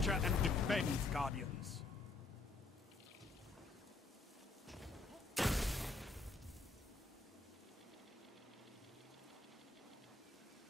Capture and defend, Guardians.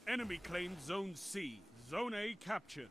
Enemy claimed Zone C. Zone A captured.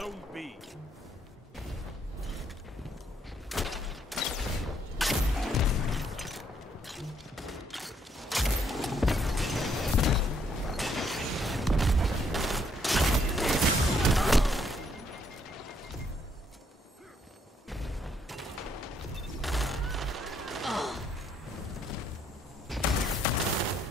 Zone B.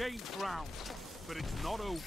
gained ground, but it's not over.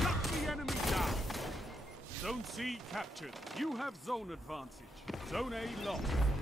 Shut the enemy down. Zone C captured. You have zone advantage. Zone A lost.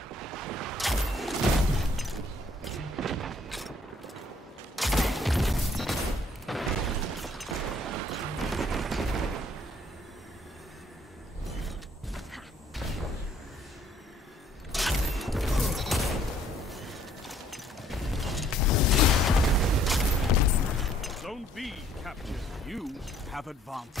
Have advanced.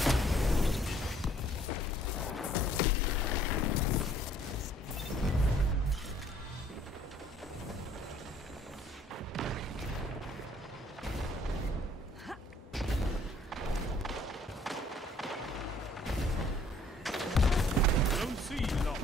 Zone C lost.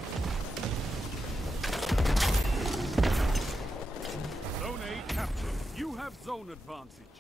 Zone A captured. You have zone zone advantage.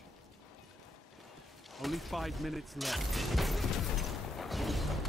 Only five minutes left.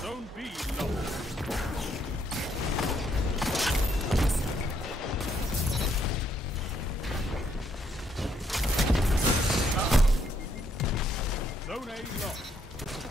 Zone B lost.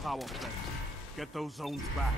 Power play. Get those zones back.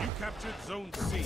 You captured Zone C.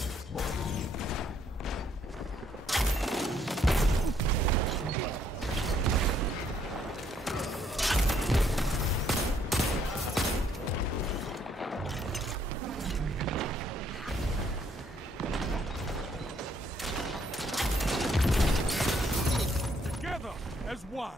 One.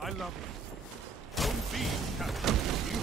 I love it. Zone B captured. You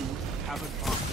have advantage.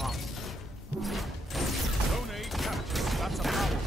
Advantage. Zone captured. That's a power.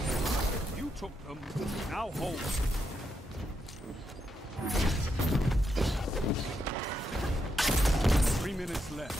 You took them. Now hold. Three minutes left.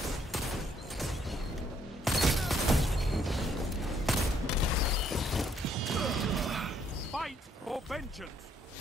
Fight for vengeance.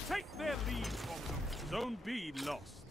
Take their lead from them. Zone B lost.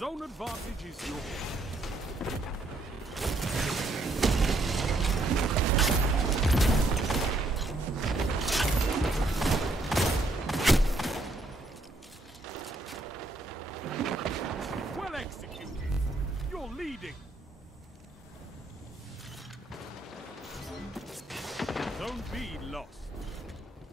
Zone advantage is yours.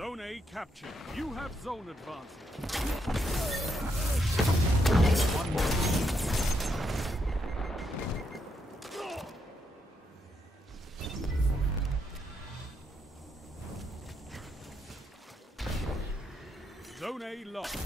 Zone A captured. You have zone advantage. One more. Zone A lost.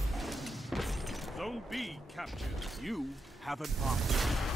Zone B captured. You have advantage.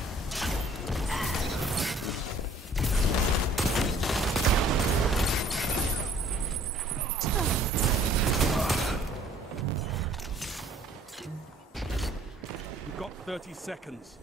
30 seconds.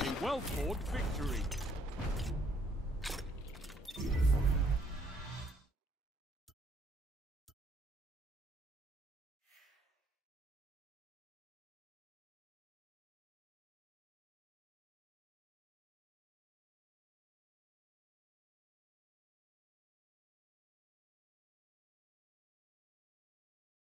A well-fought victory.